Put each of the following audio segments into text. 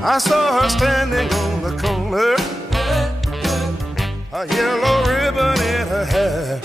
I saw her standing on the corner, a yellow ribbon in her hair.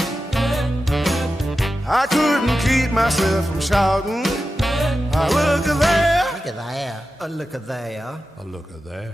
I couldn't keep myself from shouting. I look at there, Look at there. A look at there. A look at there.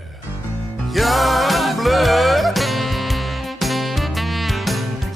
young blood,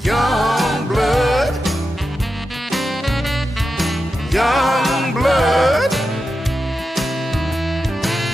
young blood, young blood.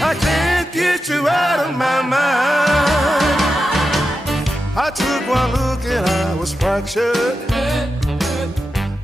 I can't get you out of my mind. I took one look and I was fractured.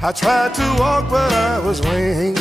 I tried to walk, but I was lame.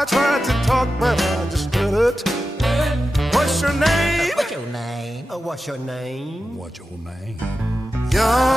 I tried to talk, but I just stuttered. What's your name? What's your name? Oh, what's your name? What's your name? Young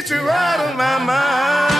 get you out of my mind.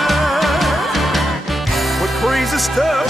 With crazy stuff,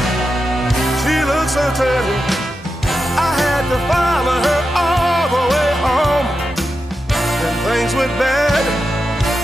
she looks so terrible. I had to follow her all the way home. When things went bad,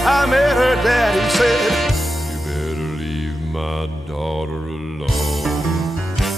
I met her daddy said, You better leave my daughter alone.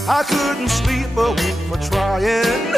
I couldn't sleep a week for trying.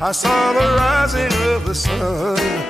I saw the rising of the sun.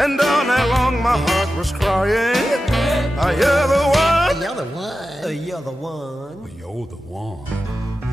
And all night long my heart was crying. I hear the one, You're the one. You're the one. Well, you're the one.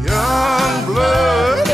young blood.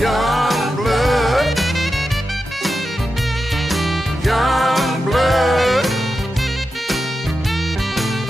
Young blood. Young blood.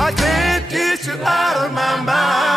I can't get you out of my mind.